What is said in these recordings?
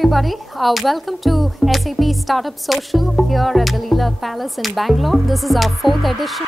everybody. Uh, welcome to SAP Startup Social here at the Leela Palace in Bangalore. This is our fourth edition.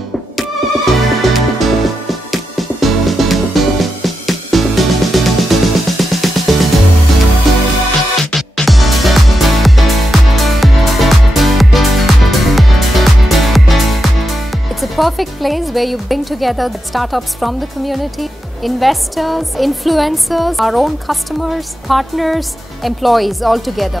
Perfect place where you bring together the startups from the community, investors, influencers, our own customers, partners, employees all together.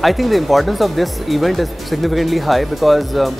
I think the importance of this event is significantly high because um,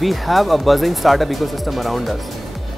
we have a buzzing startup ecosystem around us,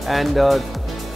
and uh,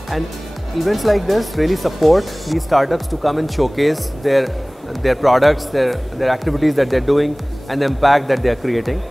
and events like this really support these startups to come and showcase their their products, their their activities that they're doing, and the impact that they are creating.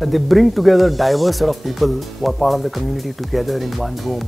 They bring together diverse set of people who are part of the community together in one room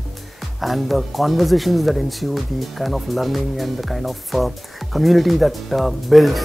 and the conversations that ensue, the kind of learning and the kind of uh, community that uh, builds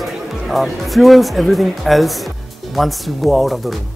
uh, fuels everything else once you go out of the room.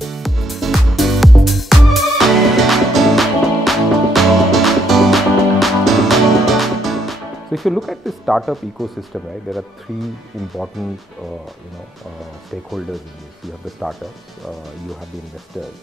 So if you look at the startup ecosystem, right, there are three important, uh, you know, uh, stakeholders in this. You have the startups, uh, you have the investors,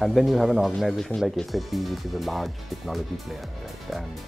and then you have an organization like SAP, which is a large technology player, right, and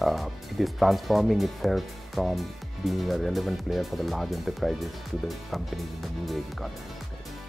uh, it is transforming itself from being a relevant player for the large enterprises to the companies in the new age economy. Right?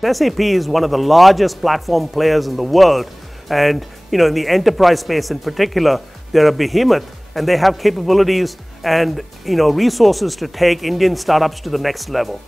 SAP is one of the largest platform players in the world, and you know, in the enterprise space in particular, they're a behemoth, and they have capabilities and you know resources to take Indian startups to the next level.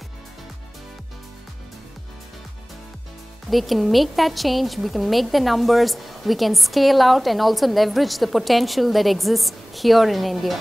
They can make that change, we can make the numbers, we can scale out and also leverage the potential that exists here in India.